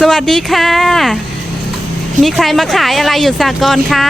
สวัสดีค่ะ มีใครมาขายอะไรอยู่สากลคะ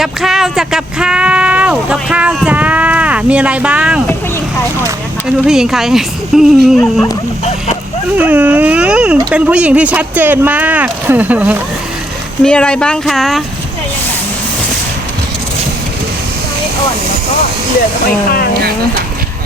กับข้าวจะกับข้าว กับข้าวจ้า มีอะไรบ้าง เป็นผู้หญิงขายหอยนะคะ เป็นผู้หญิงใครอืมเป็นผู้หญิงที่ชัดเจนมาก มีอะไรบ้างคะไม่อ่อนแล้วก็เหลือหอยข้างนะ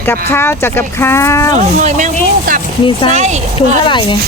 กับข้าวจะกับข้าวหอยแมงผู้กับ มีไส้ ถุงเท่าไหร่เนี่ย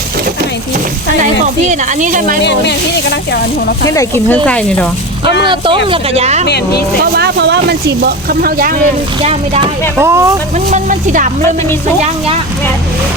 ไหนพี่อันไหนของพี่นะอันนี้ใช่ไหมแม่แม่พี่กำลังจะเอาอันของเราให้ไหนกินเพื่อไส้นี่หรอเอามือต้มแล้วก็ย่างแม่พี่เพราะว่าเพราะว่ามันสีเบอะคำเฮาย่างเลยมันย่างไม่ได้ โอ้มันมันมันสีดำเลยมันมีมันย่างยากแม่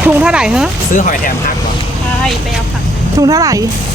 ถุงเท่าไหร่ฮะซื้อหอยแถมพักก่อนใช่ไปเอาผักถุงเท่าไหร่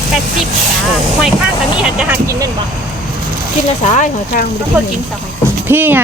แปดสิบจ้าหอยข้างแต่นี่หันจะหักกินเป็นบ่กินละสายหอยคางมันต้องได้คนกิกินนสักหอยพี่ไง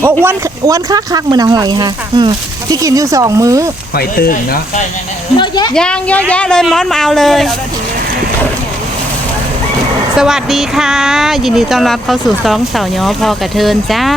โอ้อ้วนอ้วนคักคักๆมือนะหอยค่ะ อืม ที่กินอยู่สองมื้อหอยตึงเนาะเยอะแยะย่างเยอะแยะเลยมอสมาเอาเลย สวัสดีค่ะ ยินดีต้อนรับเข้าสู่ซองสาวย้อพอกระเทินจ้า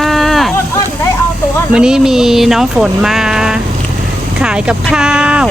อ้อนได้เอาตัววันนี้มีน้องฝนมา ขายกับข้าว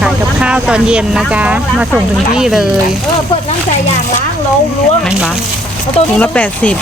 ขายกับข้าวตอนเย็นนะจ๊ะ มาส่งถึงที่เลย เออเปิดน้ำใส่อย่างล้างลงล้วงนั่นปะเอาตัวถุนี้งละแปดสิบ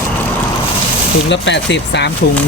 ถุงละแปดสิบสามถุง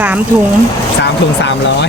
สามถุงสามถุงสามร้อย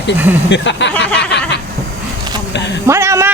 มอสเอาไหม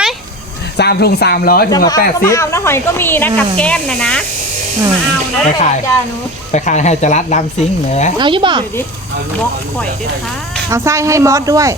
สามถุงสามร้อยถุงละแปดสิบเอานะหอยก็มีนะกับแก้มนะนะอืมเอานะไปขาย จ้าหนูไปขายให้จรัดลำซิงเหนือเอาอยู่บ่บล็อกหอยด้วยค่ะเอาไส้ให้มอสด้วย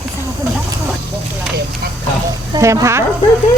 แถมพัก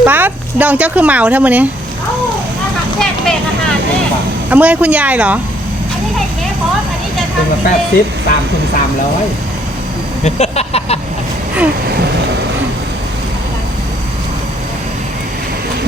ป้าดองเจ้าคือเมาเท่ามันนี้แจกแบ่งอาหารเนี่ยเอามือให้คุณยายเหรอ ละแปดสิบสามถุงสามร้อย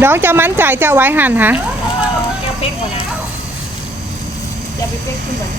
ดองจะมั่นใจจะเอาไว้หันฮะแกเป๊กกว่านะจะไปเป๊กขึ้นก่อน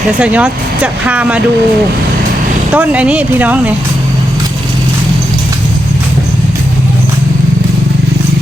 เดี๋ยวสัญญอจะพามาดูต้นไอ้นี่พี่น้องเนี่ย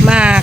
หมาก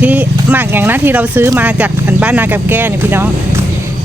ที่หมากอย่างนั้นที่เราซื้อมาจากอันบ้านนากับแก้เนี่ยพี่น้อง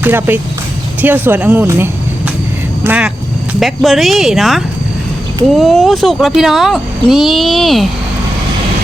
ที่เราไปเที่ยวสวนองุ่นนี่มากแบล็คเบอร์รี่เนาะอู้สุกแล้วพี่น้อง นี่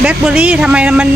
แบล็คเบอร์รี่ทำไมมัน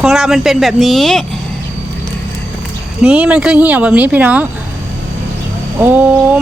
ของเรามันเป็นแบบนี้ นี่มันคือเหี่ยวแบบนี้พี่น้อง โอ้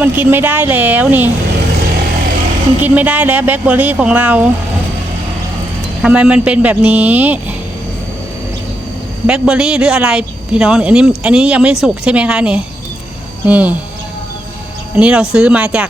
มันกินไม่ได้แล้วนี่ มันกินไม่ได้แล้วแบล็คเบอร์รี่ของเราทำไมมันเป็นแบบนี้ แบล็คเบอร์รี่หรืออะไรพี่น้องเนี่ยอันนี้อันนี้ยังไม่สุกใช่ไหมคะนี่นี่ อันนี้เราซื้อมาจาก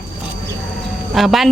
บ้าน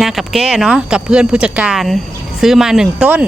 นากับแก้เนาะกับเพื่อนผู้จัดการซื้อมาหนึ่งต้น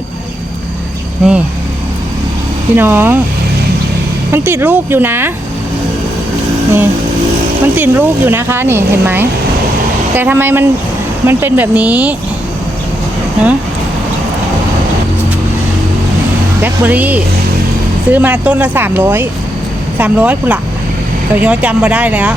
นี่ พี่น้อง มันติดลูกอยู่นะ นี่ มันติดลูกอยู่นะคะนี่เห็นไหม แต่ทำไมมันมันเป็นแบบนี้นะแบล็คเบอรี่ ซื้อมาต้นละสามร้อยสามร้อยกุละแต่ย้อจำมาได้แล้ว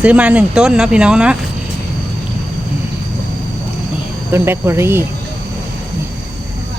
ซื้อมาหนึ่งต้นเนาะพี่น้องเนาะต้นแบล็คเบอรี่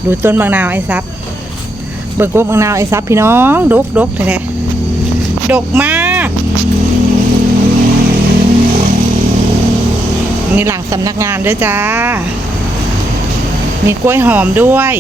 ดูต้นบางนาวไอ้ซับเบิกกบมะนาวไอ้ซับพี่น้องดกดกแท้ๆดกมากนี่หลังสำนักงานด้วยจ้า มีกล้วยหอมด้วย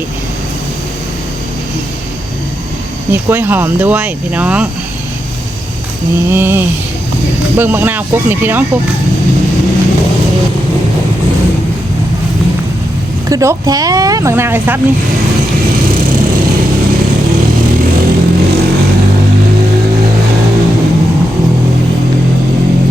มีกล้วยหอมด้วยพี่น้อง นี่เบิ่งมะนาวกกนี่พี่น้องกุกคือดกแท้มะนาวไอ้ซับนี่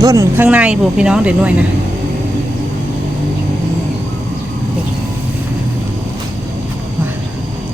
ร่นข้างในพวกพี่น้องเดี๋ยวหน่วยนะ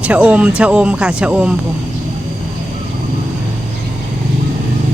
ชะอมชะอมค่ะชะอมผม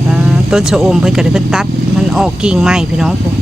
อ่า ต้นชะอมเพิ่นก็ได้เพิ่นตัด มันออกกิ่งใหม่พี่น้องผม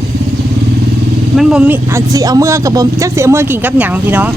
มันบ่มีอันสิเอาเมื่อกับบ่จักสิเอาเมื่อกินกับหยังพี่น้อง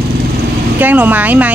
แกงหน่อไม้ไหม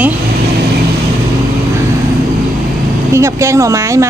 กินกับแกงหน่อไม้ไหม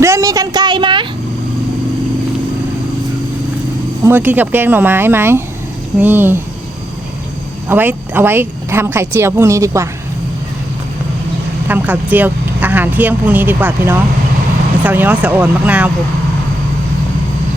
เดือนมีกันไกลมาเมื่อกินกับแกงหน่อไม้ไหมนี่ เอาไว้เอาไว้ทำไข่เจียวพรุ่งนี้ดีกว่าทำไข่เจียวอาหารเที่ยงพรุ่งนี้ดีกว่าพี่น้อง เสาย้อสะอ่อนมักนาวผม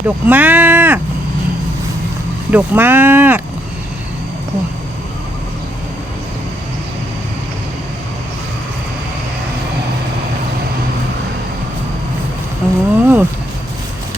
ดกมาก ดกมากโอ้โอ้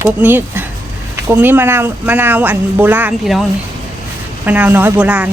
กกนี้กกนี้มะนาวมะนาวอันโบราณพี่น้องนี่มะนาวน้อยโบราณ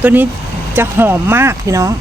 ตัวนี้จะหอมมากพี่น้อง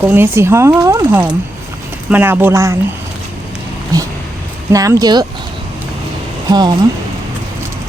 กกนี้สีหอมหอมมะนาวโบราณ น้ำเยอะ หอม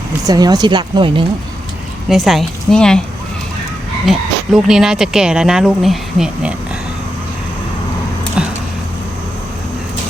เดี๋ยวจะย้อนสิลักหน่วยนึงในใส่นี่ไง เนี่ยลูกนี้น่าจะแก่แล้วนะลูกนี้เนี่ยเนี่ย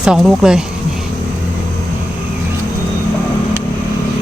สองลูกเลย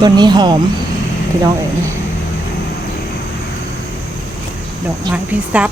ต้นนี้หอมพี่น้องเอ๋ยดอกไม้พิซับ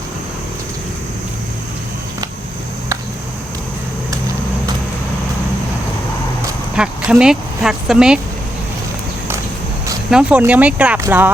ผักขะเม็ก ผักสเม็ก น้องฝนยังไม่กลับเหรอ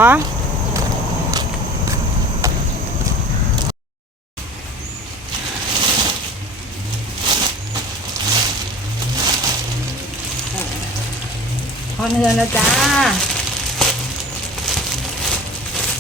พอเนื้อนแล้วจ้า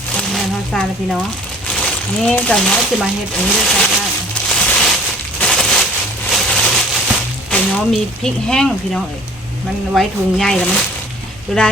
พอเนื้อพอซาแล้วพี่น้องนี่เจ้าน้อยจะมาเฮ็ดอันนี้ด้วยจ้า เจ้าน้อยมีพริกแห้งพี่น้องเอ้ยมันไว้ถุงใหญ่แล้วมันเวลา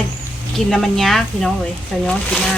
กินแล้วมันยากพี่น้องเอ้ยเจ้าน้อยสิมา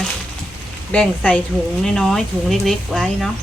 แบ่งใส่ถุงน้อยๆถุงเล็ก ๆ ไว้เนาะ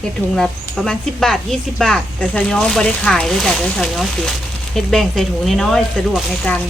เฮ็ดถุงละประมาณสิบบาทยี่สิบบาท แต่เจ้าน้อยบ่ได้ขายด้วยจ้ะเดี๋ยวน้อยสิเฮ็ดแบ่งใส่ถุงน้อยๆสะดวกในการ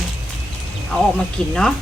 เอาออกมากินเนาะ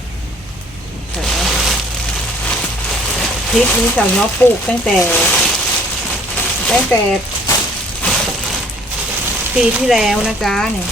พริกนี้เจ้าเนาะปลูกตั้งแต่ ตั้งแต่ ปีที่แล้วนะจ๊ะเนี่ย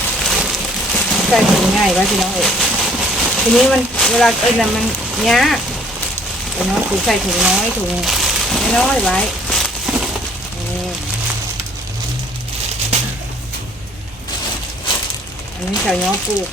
ใส่ถุงใหญ่ไว้พี่น้องเอ๋ทีนี้มันเวลาเอ็นะมันยากแต่เนาะถือใส่ถุงน้อยถุงน้อยไว้นี่อันนี้เจ้าเนาะปลูก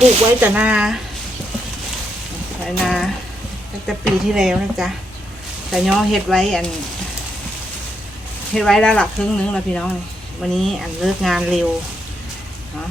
ปลูกไว้แต่นาไว้นาตั้งแต่ปีที่แล้วนะจ๊ะแต่ย่อเฮ็ดไว้อันเฮ็ดไว้แล้วหลักครึ่งนึงแล้วพี่น้องนี่ วันนี้อันเลิกงานเร็วเนาะ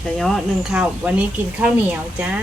แต่ย่อหนึ่งข้าววันนี้กินข้าวเหนียวจ้า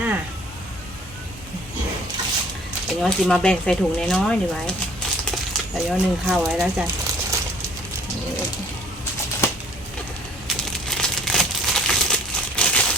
แต่ย่อสิมาแบ่งใส่ถุงน้อยๆดีไว้แต่ย่อหนึ่งข้าวไว้แล้วจ้ะ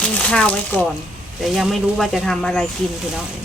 นึ่งข้าวไว้ก่อน แต่ยังไม่รู้ว่าจะทำอะไรกินพี่น้องเอง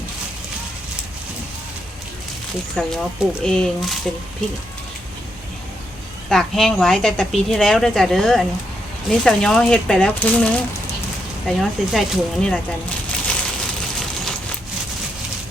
พริกสายอปลูกเองเป็นพริก ตากแห้งไว้แต่แต่ปีที่แล้วด้วยจ้ะเด้ออันนี้นนี้สาวยอเฮ็ดไปแล้วครึ่งนึงสาวยอใส่ใส่ถุงนนี้แหละจ้ะเนี่ย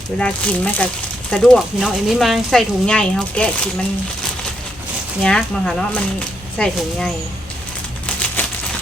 เวลากินมันก็สะดวกพี่น้องอันนี้มาใส่ถุงใหญ่เขาแกะกินมันยากมาค่ะเนาะมันใส่ถุงใหญ่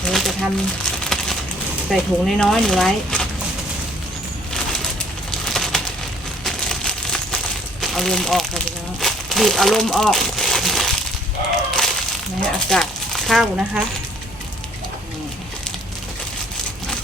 เราจะทำใส่ถุงน้อยๆนี่ไว้อาลมณ์ออกค่ะพี่น้องบีบอาลมณ์ออก นะฮะอากเข้านะคะ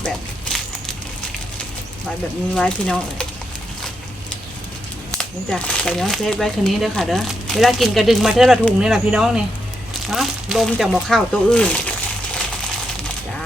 แบบไว้แบบนี้ไว้พี่น้องเอ้ยนี่จ้ะใส่ย้อนเซฟไว้คันนี้ด้อค่ะเด้อเวลากินกระดึงมาเท่าละถุงนี่แหละพี่น้องเนี่ยเนาะลมจากบ่เข้าวตัวอื่นจ้า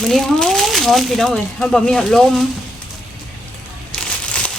วันนี้ฮ้อนฮ้อนพี่น้องเอ้ยเขาบอกมีลม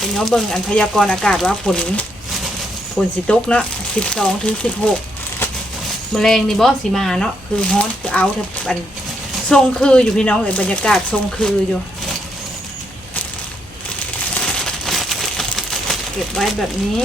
เป็นเขาเบิ่งอันพยากรณ์อากาศว่าฝนฝนสิตกเนาะสิบสองถึงสิบหกแมลงนี่บอสิมาเนาะคือฮอตคือเอาถ้าอันทรงคืออยู่พี่น้องเอ้ยบรรยากาศทรงคืออยู่ เก็บไว้แบบนี้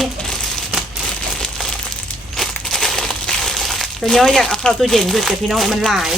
แต่ย้อยอยากเอาเข้าตู้เย็นด้วยแต่พี่น้องมันหลาย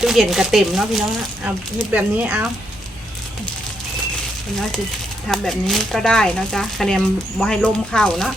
ตู้เย็นก็เต็มเนาะพี่น้องนะเอาแบบนี้เอาพี่น้อยสิ ทำแบบนี้ก็ได้นะจ๊ะคะแนนบ่ให้ลมเข้าเนาะ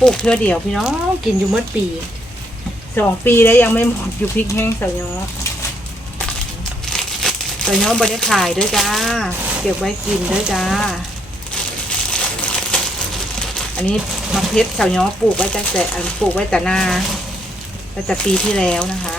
ปลูกเพื่อเดียวพี่น้องกินอยู่เมื่อปีสองปีแล้วยังไม่หมดอยู่พริกแห้งเสยอเสยอบได้ขายด้วยจ้า เก็บไว้กินด้วยจ้า อันนี้มะเพชรเสายอปลูกไว้ตั้งแต่ปลูกไว้แต่นา ตั้งแต่ปีที่แล้วนะคะ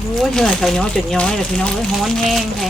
โอ้ยเหงื่อเสาย้อยจนย้อยเลยพี่น้องเอ้ยฮ้อนแห้งแท้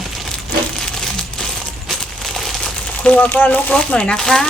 ครัวก็ลกๆหน่อยนะคะ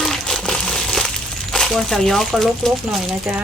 ครัวเสาย้อก็ลกๆหน่อยนะจ๊ะ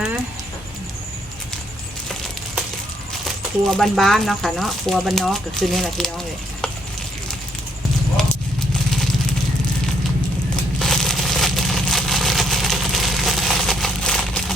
ครัวบ้านๆเนาะค่ะเนาะครัวบ้านนอกก็คือนี่แหละพี่น้องเลย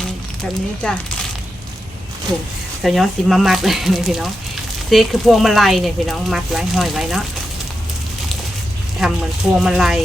นี่ แบบนี้จ้ะถูกเสาย้อสิมามัดเลยนี่พี่น้องเซตคือพวงมาลัยเนี่ยพี่น้องมัดไว้ห้อยไว้เนาะทำเหมือนพวงมาลัย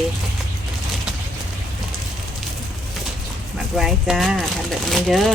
มัดไว้จ้าทำแบบนี้เด้อ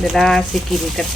เวลาสิกินกับ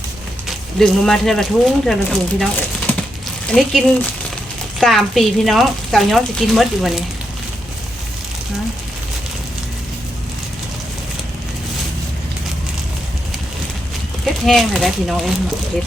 ดึงลงมาเทือละทุ่งเทือละทุ่งพี่น้องเอ้ยอันนี้กินสามปีพี่น้องสาวย้อนสิกินมดอยู่วันนี้เผ็ดแห้งเลยนะพี่น้องเองเผ็ด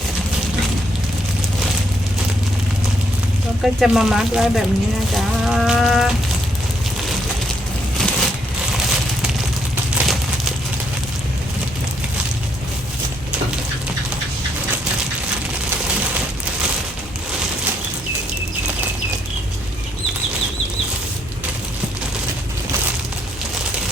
แล้วก็จะมามัดไว้แบบนี้นะจ๊ะ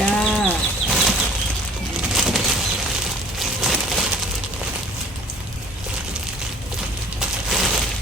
จ้า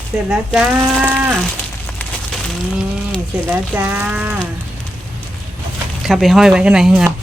เสร็จแล้วจ้า นี่ เสร็จแล้วจ้าเข้าไปห้อยไว้ข้างในให้งับ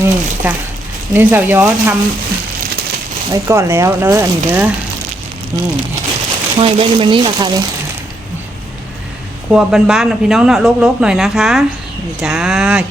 นี่จ้ะนนี่สาวย้อทำไว้ก่อนแล้วเด้ออันนี้เด้ออืมห้อยไว้ในมันนี้ราคาเลย ครัวบ้านๆนะพี่น้องเนาะลกๆหน่อยนะคะนี่จ้า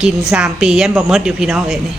กินสามปียันบ่หมดอยู่พี่น้องเอ้ยนี่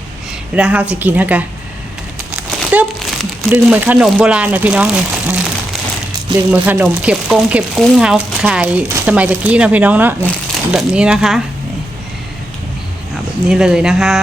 เวลาเฮาสิกินเฮากะตึ๊บดึงเหมือนขนมโบราณนะพี่น้องนี่อ่าดึงเหมือนขนมเก็บกงเก็บกุ้งเฮาขายสมัยตะกี้นะพี่น้องเนาะนี่แบบนี้นะคะนี่เอาแบบนี้เลยนะคะ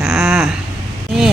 จ้านี่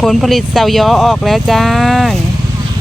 ผลผลิตเสาย้อออกแล้วจ้า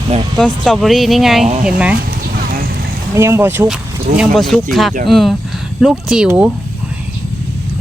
นี่ต้นสตรอเบอรี่นี่ไงเห็นไหม มันยังบ่ชุกรูปยังบ่ชุกมันจิ๋วคักจังอืมลูกจิ๋ว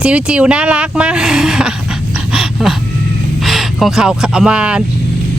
จิ๋วจิ๋วน่ารักมาก ของเขาเอามา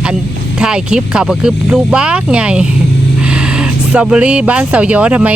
อันถ่ายคลิปเขาก็คือลูกบ้ากใหญ่สตรอเบอรี่บ้านเสาย้อทำไม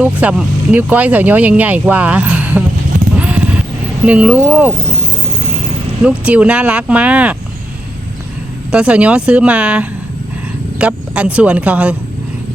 ลูกสำนิ้วก้อยเสาย้อยังใหญ่กว่า หนึ่งลูก ลูกจิ๋วน่ารักมาก ตอนเสาย้อซื้อมากับอันส่วนเขา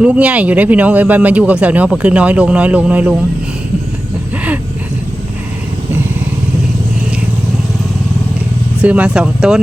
ลูกใหญ่อยู่ได้พี่น้องเอ้ยมันมาอยู่กับเสาเนาะก็คือน้อยลงน้อยลงน้อยลงซื้อมาสองต้น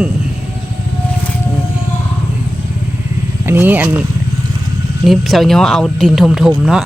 อันนี้อันนี้เสาเนาะเอาดินถมๆเนาะ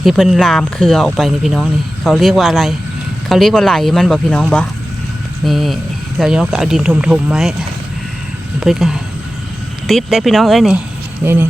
ที่เพิ่นลามเครือออกไปนี่พี่น้องนี่ เขาเรียกว่าอะไร เขาเรียกว่าไหลมันบอกพี่น้องบ่นี่เสาเนาะก็เอาดินถมๆไว้เพื่อติดได้พี่น้องเอ้ยนี่นี่นี่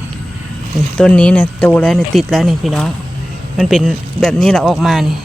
ต้นนี้เนี่ยโตแล้วเนี่ยติดแล้วเนี่ยพี่น้อง มันเป็นแบบนี้เราออกมานี่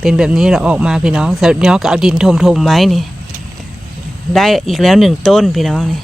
เป็นแบบนี้เราออกมาพี่น้องเสร็จนี้ยก็เอาดินถมถมไว้นี่ ได้อีกแล้วหนึ่งต้นพี่น้องนี่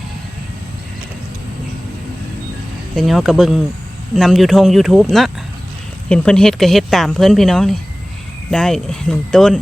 แต่เนี้ยก็เบิ่งนำยูทงยูทูบเนาะเห็นเพิ่อนเฮ็ดก็เฮ็ดตามเพิ่อนพี่น้องนี่ ได้หนึ่งต้น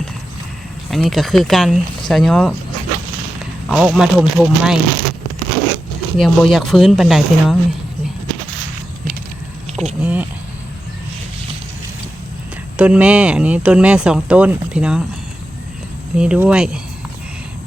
อันนี้ก็คือการสะเนาะเอาออกมาถมถมไม้ยังโบอยากฟื้นปันใดพี่น้องนี่ กุกนี้ ต้นแม่อันนี้ต้นแม่สองต้นพี่น้องนี่ด้วย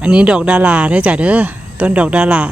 อันนี้ดอกดาราด้วยจ้ะเด้อต้นดอกดารา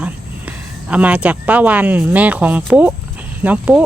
เอามาจากป้าวันแม่ของปุ๊น้องปุ๊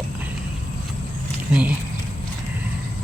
นี่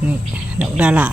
นี่ดอกดารา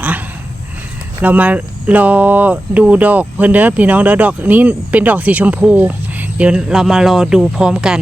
เรามารอดูดอกเพิ่นเด้อพี่น้องเด้อดอกนี้เป็นดอกสีชมพู เดี๋ยวเรามารอดูพร้อมกัน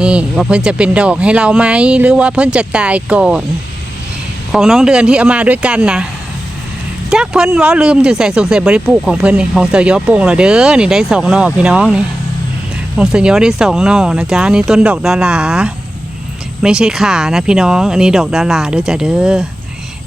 นี่ว่าเพิ่นจะเป็นดอกให้เราไหมหรือว่าเพิ่นจะตายก่อน ของน้องเดือนที่เอามาด้วยกันนะจักเพิ่นว่าลืมจุดใส่สงสัยบริปลูกของเพิ่นนี่ของเสยยอโป่งและเด้อนี่ได้สองหน่อพี่น้องนี่ของเสยยอได้สองหน่อนะจ๊ะนี่ต้นดอกดาราไม่ใช่ขานะพี่น้อง อันนี้ดอกดาราเด้อจ้ะเด้อ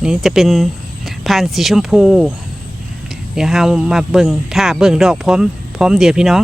นี่จะเป็นพันธุ์สีชมพู เดี๋ยวเรามาเบิ่งถ้าเบิ่งดอกพร้อม พร้อมเดี๋ยวพี่น้อง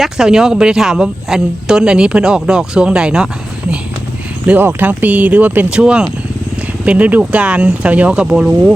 จักเสาย้อก็ไม่ได้ถามว่าอันต้นอันนี้เพิ่นออกดอกช่วงใดเนาะนี่หรือออกทั้งปีหรือว่าเป็นช่วง เป็นฤดูกาลเสาย้อกับโบรู้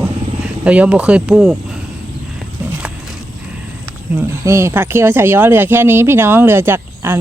เสาย้อบ่เคยปลูกนี่ผักเคี้ยวเสาย้อเหลือแค่นี้พี่น้องเหลือจากอัน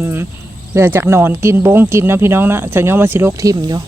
เหลือจากหนอนกินบงกินนะพี่น้องนะเสาย้อมาสิโลกทิ่มอยู่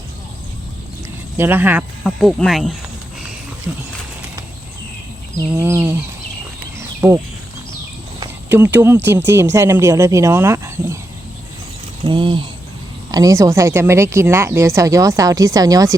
เดี๋ยวเราหามาปลูกใหม่นี่ปลูก จุ่มจุ่มจิมจิมใส่น้ำเดียวเลยพี่น้องเนาะนี่นี่ อันนี้สงสัยจะไม่ได้กินละ เดี๋ยวเสาย้อเสาที่เสาย้อสิ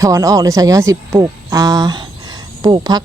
ถอนออกเดี๋ยวเสาย้อสิปลูกอ่าปลูกพัก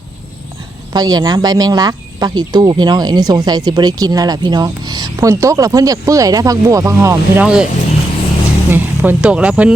พักอย่างนะใบแมงลักปักอีตู้พี่น้องอันนี้สงสัยสิบ่ได้กินแล้วล่ะพี่น้องผลตกแล้วเพิ่นอยากเปื่อยได้พักบัวพักหอมพี่น้องเอ้ยนี่ผลตกแล้วเพิ่น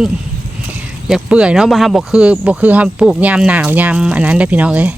อยากเปื่อยเนาะบ่ฮะบอกคือบอกคือทำปลูกยามหนาวยามอันนั้นได้พี่น้องเอ้ย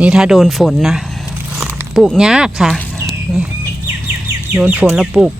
นี่ถ้าโดนฝนนะปลูกยากค่ะ โดนฝนแล้วปลูก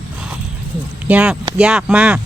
ยากยากมาก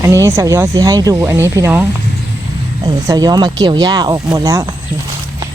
อันนี้เสายอสิให้ดู อันนี้พี่น้อง เออสายอมาเกี่ยวหญ้าออกหมดแล้ว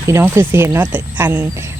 พี่น้องคือสิเห็นเนาะแต่อัน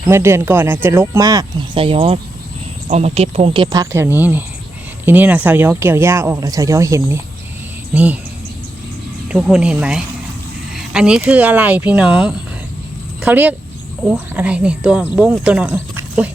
เมื่อเดือนก่อนนะจะลกมากสายอออกมาเก็บพงเก็บพักแถวนี้นี่ทีนี้นะสาวยอเกี่ยวหญ้าออกแล้วสาวยอเห็นนี่นี่ ทุกคนเห็นไหม อันนี้คืออะไรพี่น้อง เขาเรียก โอ้อะไรเนี่ยตัวบงตัวน้องโอ้ย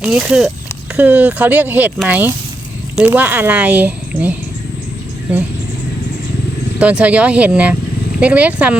อันนี้คือคือเขาเรียกเห็ดไหม หรือว่าอะไรนี่นี่ตอนชาวย้อเห็นนะเล็กๆซ้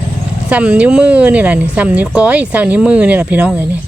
ำซ้ำนิ้วมือนี่แหละนี่ซ้ำนิ้วก้อยซ้ำนิ้วมือนี่แหละพี่น้องเลยนี่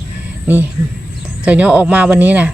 นี่ชาวย้อออกมาวันนี้นะ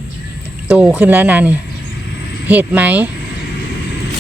โตขึ้นแล้วนะนี่เห็ดไหม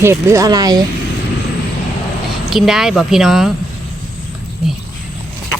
เห็ดหรืออะไร กินได้บอกพี่น้อง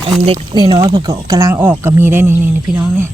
อันเล็กน้อยเพิ่นก็กำลังออกก็มีได้นี่นี่พี่น้องเนี่ย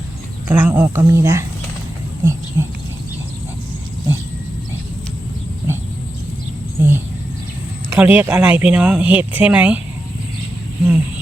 กำลังออกก็มีนะนี่นี่นี่เขาเรียกอะไรพี่น้อง เห็ดใช่ไหม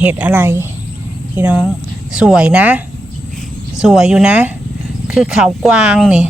เห็ดอะไร พี่น้อง สวยนะ สวยอยู่นะ คือเขากวางนี่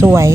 สวย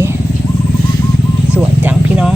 สวยจังพี่น้อง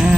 อ่า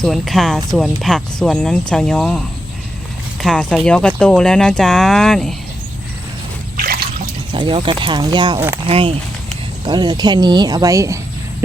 สวนขาสวนผักสวนนั้นสาวยอขาสาวยอก็โตแล้วนะจ๊ะนี่สาวยอกระถางหญ้าออกให้ ก็เหลือแค่นี้เอาไว้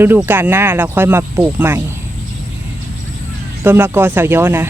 ฤดูกาลหน้าเราค่อยมาปลูกใหม่ต้นมะละกอสาวยอนะ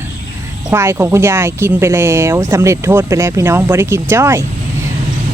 ควายของคุณยายกินไปแล้วสำเร็จโทษไปแล้วพี่น้องบ่ได้กินจ้อย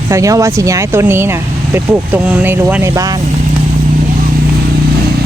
สาวยอว่าสิย้ายต้นนี้นะไปปลูกตรงในรั้วในบ้าน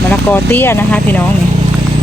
มะละกอเตี้ยนะคะ พี่น้องนี่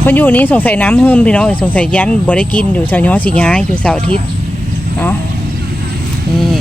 คนอยู่นี้สงสัยน้ำหึมพี่น้องสงสัยยันบ่ได้กินอยู่เชาย้อสิย้ายอยู่เสาร์อาทิตย์เนาะนี่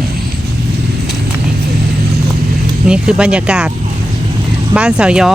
นี่คือบรรยากาศบ้านเสาย้อ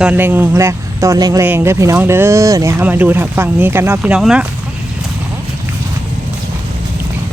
ตอนแรงแรกตอนแรงๆเด้อพี่น้องเด้อเนี่ยมาดูฝั่งนี้กันเนาะพี่น้องเนาะ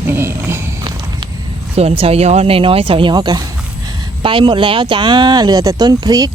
นี่ส่วนเสาย้อในน้อยเสาย้อกะไปหมดแล้วจ้าเหลือแต่ต้นพริก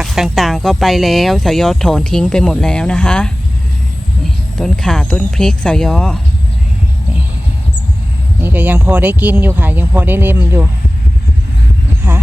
ผักต่างๆ ก็ไปแล้วเสายอถอนทิ้งไปหมดแล้วนะคะ ต้นขาต้นพริกเสายอนี่ก็ยังพอได้กินอยู่ค่ะ ยังพอได้เล่มอยู่นะคะ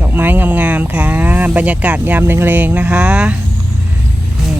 ดอกไม้งามๆค่ะ บรรยากาศยามแรงๆนะคะนี่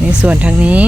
ในส่วนทางนี้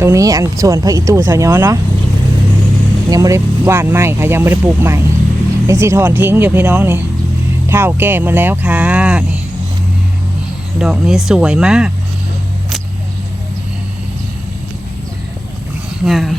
ตรงนี้อันส่วนพระอิตูสาวย้อเนาะยังไม่ได้หว่านใหม่ค่ะ ยังไม่ได้ปลูกใหม่เป็นสีทอนทิ้งอยู่พี่น้องนี่เท่าแก่มาแล้วค่ะดอกนี้สวยมาก งาม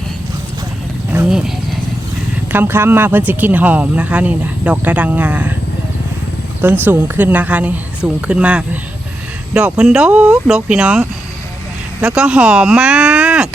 อันนี้ค้ำๆมาเพิ่นจะกินหอมนะคะ นี่นะดอกกระดังงา ต้นสูงขึ้นนะคะนี่สูงขึ้นมากเลยดอกเพิ่นดกดกพี่น้อง แล้วก็หอมมาก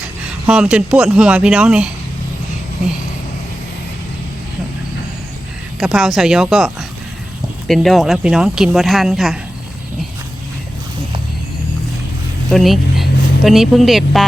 หอมจนปวดหัวพี่น้องนี่กะเพราสาวยอก็เป็นดอกแล้วพี่น้องกินบ่ทันค่ะ ตัวนี้ตัวนี้เพิ่งเด็ดไป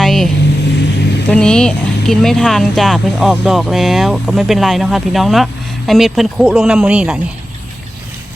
ตัวนี้กินไม่ทันจ้าเพิ่งออกดอกแล้ว ก็ไม่เป็นไรนะคะพี่น้องเนาะไอเม็ดเพิ่นคุลงน้ำมูนี่แหละนี่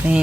นี่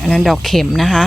อันนั้นดอกเข็มนะคะ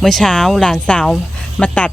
เมื่อเช้าหลานสาว มาตัด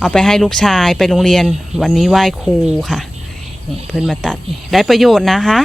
เอาไปให้ลูกชายไปโรงเรียนวันนี้ไหว้ครูค่ะนี่เพิ่นมาตัดได้ประโยชน์นะคะ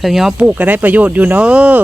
สาวย้อปลูกก็ได้ประโยชน์อยู่เนอะ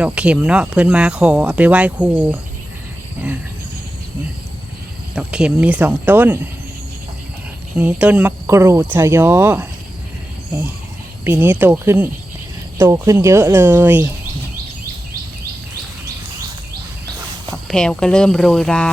ดอกเข็มเนาะเพิ่นมาขอเอาไปไหว้ครูดอกเข็มมีสองต้น นี่ต้นมะกรูดสยอปีนี้โตขึ้น โตขึ้นเยอะเลยผักแพรวก็เริ่มโรยรา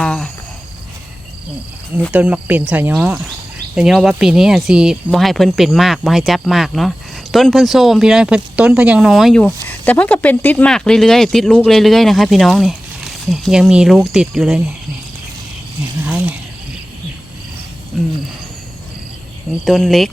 นี่ต้นมักเป็นสาวย้อสาวย้อว่าปีนี้อาจสิบ่ให้เพิ่นเป็นมากบ่ให้จับมากเนาะต้นเพิ่นโซมพี่น้องเพิ่นต้นเพิ่นยังน้อยอยู่ แต่เพิ่นก็เป็นติดมากเรื่อยๆติดลูกเรื่อยๆนะคะ พี่น้องนี่ยังมีลูกติดอยู่เลยนี่นี่นะคะนี่อืมมีต้นเล็ก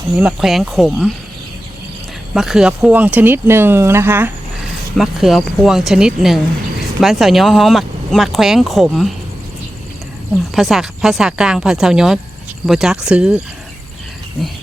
อันนี้มะแขวงขมมะเขือพวงชนิดหนึ่งนะคะมะเขือพวงชนิดหนึ่งบ้านสาวย้อฮ้องมะมะแขวงขม ภาษาภาษากลางภาษาสาวย้อบจักซื้อ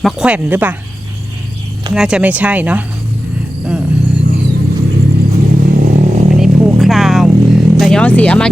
มะแขวนหรือเปล่า น่าจะไม่ใช่เนาะอันนี้ภูคราวสาวย้อสีเอามา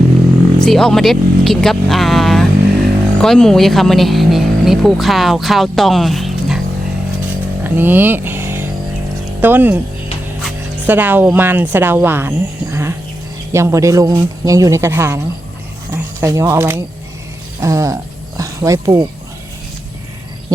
สีออกมาเด็ดกินกับอ่าก้อยหมูยค่ะมันนี่นี่นี่ภูข้าวข้าวตอง อันนี้ ต้นสะเดามันสะเดาหวานนะคะยังบ่ได้ลงยังอยู่ในกระถางแต่ย้อเอาไว้ ไว้ปลูก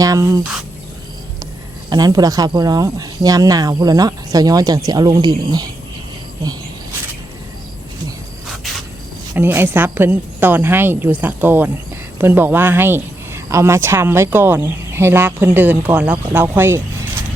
ยามอันนั้นพูราคาพูน้องยามหนาวพูละเนาะสาย้อจังสิเอาลงดินนี่อันนี้ไอ้ซับเพิ่นตอนให้อยู่สะกอนเพิ่นบอกว่าให้เอามาชำไว้ก่อน ให้ลากเพิ่นเดินก่อนแล้วเราค่อย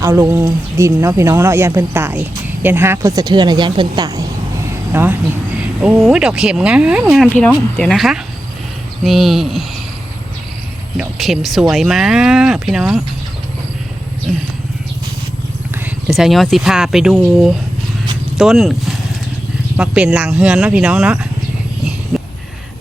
เอาลงดินเนาะพี่น้องเนาะยันเพิ่นตายยันฮักเพิ่นสะเทือนอะยันเพิ่นตายเนาะนี่โอ้ยดอกเข็มงามงามพี่น้องเดี๋ยวนะคะ นี่ ดอกเข็มสวยมากพี่น้อง เดี๋ยวสาวยอสิพาไปดูต้น มักเป็นหลังเฮือนเนาะพี่น้องเนาะ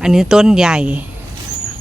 อันนี้ต้นใหญ่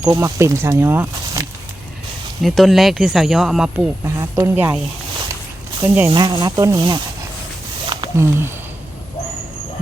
กกมักปิ่นสาวยอนี่ต้นแรกที่สาวยอเอามาปลูกนะคะ ต้นใหญ่ ต้นใหญ่มากนะต้นนี้น่ะนี่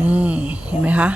นี่เห็นไหมคะ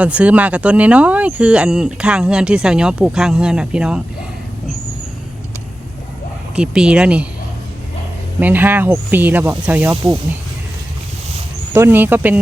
ตอนซื้อมากับต้นน้อยๆคืออันข้างเฮือนที่สาวย้อปลูกข้างเฮือนอะพี่น้อง กี่ปีแล้วนี่ แม่นห้าหกปีแล้วบอกสาวย้อปลูกนี่ต้นนี้ก็เป็น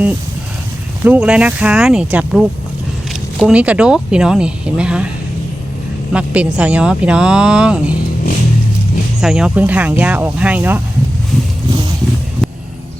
ลูกแล้วนะคะนี่จับลูกกงนี้กระโดกพี่น้องนี่เห็นไหมคะมักเป็นสาวย้อพี่น้องนี่สาวย้อเพึ่งถางหญ้าออกให้เนาะ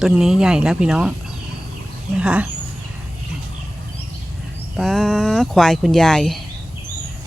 ต้นนี้ใหญ่แล้วพี่น้องนะคะ ป้าควายคุณยาย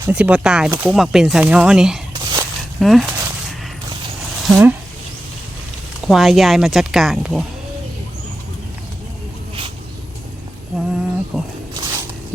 มันสิบตายปกุ๊กมักเป็นสาวย้อนี่ฮะฮะควายยายมาจัดการพวกอ่าพวก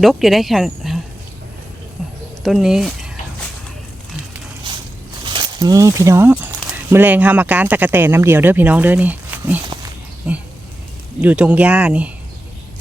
ดกอยู่ได้ค่ะต้นนี้ นี่พี่น้องมแมลงหามาการตะกะแตนน้ำเดียวเด้อพี่น้องเด้อนี่นี่นี่อยู่ตรงหญ้านี่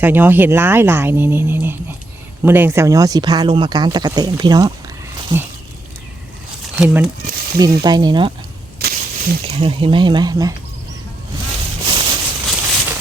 สาวยอเห็นหลายหลายนี่นี่นี่นี่ มแมลงสาวยอสีพาลงมาการตะกะแตนพี่น้องนี่เห็นมันบินไปนี่เนาะเห็นไหมเห็นไหมเห็นไหม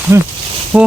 อืมโอ้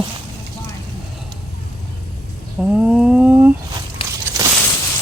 โอ้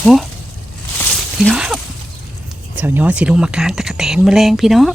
โหพี่น้องสาวย้อสิลงมาการตะกะแตนแมลงพี่น้อง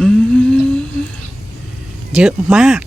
อืมเยอะมาก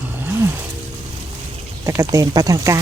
อ๋อ ตะกะแตนปลาทังกา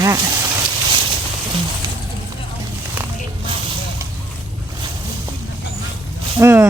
เออ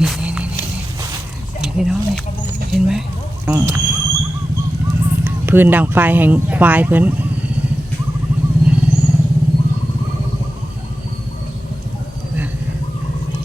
นี่นี่นี่นี่นี่พี่น้องเลยเห็นไหมพื้นดังไฟแห่งควายเพื่อน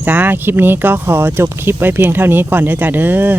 จ้า คลิปนี้ก็ขอจบคลิปไว้เพียงเท่านี้ก่อนเด้อจ้าเด้อ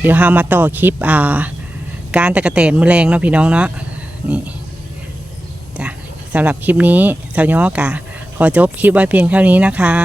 เดี๋ยวเรามาต่อคลิปอ่า การตะกะแตนมือแรงเนาะพี่น้องเนาะนี่จ้ะสำหรับคลิปนี้สาวย้อกะขอจบคลิปไว้เพียงเท่านี้นะคะ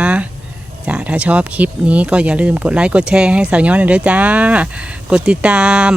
จ้ะถ้าชอบคลิปนี้ก็อย่าลืมกดไลค์กดแชร์ให้สาวย้อหน่อยเด้อจ้ากดติดตาม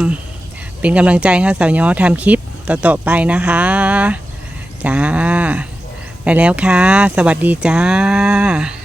เป็นกำลังใจให้สาวย้อทำคลิปต่อๆไปนะคะจ้าไปแล้วค่ะ สวัสดีจ้า